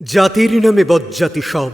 জাতির নামে বজ্জাতি সব,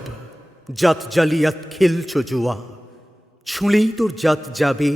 জাত জালিয়াত খেলছ জুয়া। ছুঁলেই তোর জাত যাবে,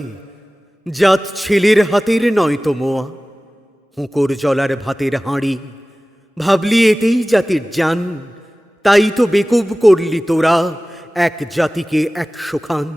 জাত ছেলের হাতের নয় তো মোয়া। হুঁকোর জলার ভাতের হাঁড়ি, ভাবলি এতেই জাতির যান তাই তো বেকুব করলি তোরা এক জাতিকে একশো খান।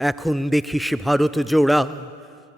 এখন দেখিস ভারত জোড়া,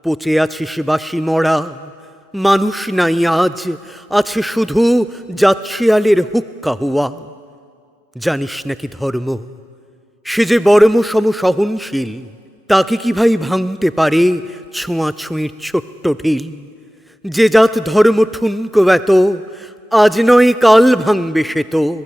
পচে আছিস বাসি মরা মানুষ নাই আজ, আছে শুধু জাতশিয়ালের হুক্কা হুয়া। জানিস নাকি ধর্ম? সে যে বর্ম সম সহনশীল, তাকে কি ভাই ভাঙতে পারে ছোঁয়া ছুঁয়ের ছোট্ট ঢিল? যে জাত ধর্ম ঠুনকো এত, আজ নয় কাল ভাঙবে সে তো।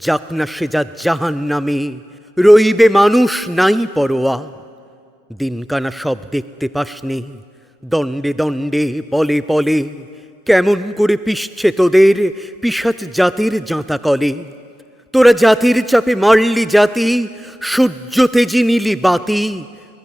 যাক না সে জাত জাহান নামে রইবে মানুষ নাই পরোয়া। দিনকানা সব দেখতে পাসনি দণ্ডে দণ্ডে, পলে পলে, কেমন করে পিষছে তোদের পিসাচ জাতির জাঁতা কলে তোরা জাতির চাপে মারলি জাতি সূর্য তেজি নিলি বাতি,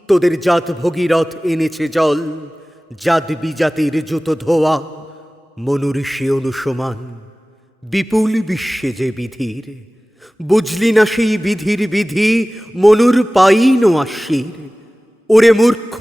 তোদের জাত ভগীরথ এনেছে জল, জাত বিজাতির জুতো ধোয়া মনুঋষি অনুসমান, বিপুল বিশ্বে যে বিধির। বুঝলি না সেই বিধির বিধি, মনুর পাইন আশির ওরে মূর্খ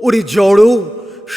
ওরে জড়,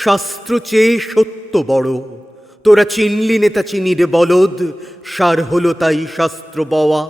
শাস্ত্র চেয়ে সত্য বড়। তোরা চিনলি নেতা চিনির বলদ, সার হলো তাই শাস্ত্র বওয়া।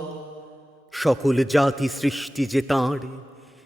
সকল জাতি সৃষ্টি যে তাঁর,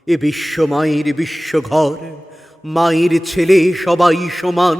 এ বিশ্ব মায়ের বিশ্বঘর মায়ের ছেলে সবাই সমান,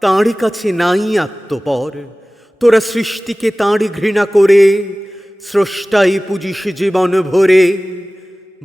তাঁর কাছে নাই আত্মপর। তোরা সৃষ্টিকে তাঁর ঘৃণা করে স্রষ্টাই পুজিস জীবন ভরে।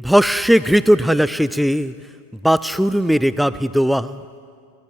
ভস্যে ঘৃত ঢালা সেজে বাছুর মেরে গাভী দোয়া।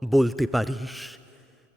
বলতে পারিস,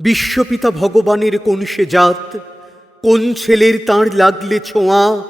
বিশ্বপিতা ভগবানের কোন সে জাত, কোন ছেলের তাঁর লাগলে ছোঁয়া,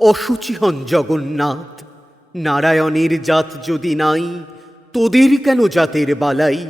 অসুচি হন জগন্নাথ। নারায়ণের জাত যদি নাই, তোদের কেন জাতের বালাই?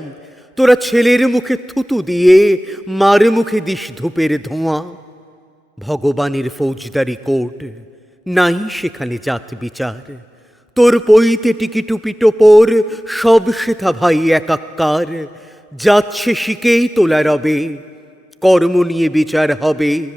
তোরা ছেলের মুখে থুতু দিয়ে, মার মুখে দিস ধূপের ধোঁয়া। ভগবানের ফৌজদারি কোর্ট, নাই সেখানে জাত বিচার। তোর পইতে টিকিটুপি টোপর, সব সেথা ভাই একাক্কার। যাচ্ছে শিকেই তোলা রবে, কর্ম নিয়ে বিচার হবে।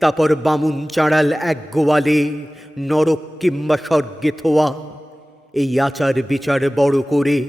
তারপর বামুন চাঁড়াল এক গোয়ালে, নরক কিংবা স্বর্গে থোয়া। এই আচার বিচার বড় করে,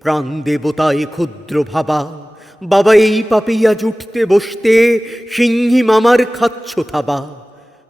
প্রাণ দেবতায় ক্ষুদ্র ভাবা। বাবা, এই পাপিয়া জুটতে বসতে সিংহী মামার খাচ্ছ থাবা।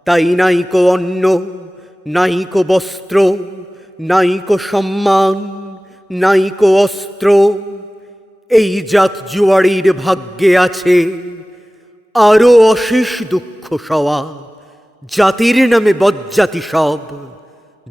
তাই নাইকো অন্ন, নাইকো বস্ত্র নাইকো সম্মান, নাইকো অস্ত্র, এই জাত জুয়ারির ভাগ্যে আছে আরও অশেষ দুঃখ সওয়া। জাতির নামে বজ্জাতি সব,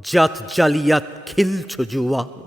জাত জালিয়াত খেলছ জুয়া।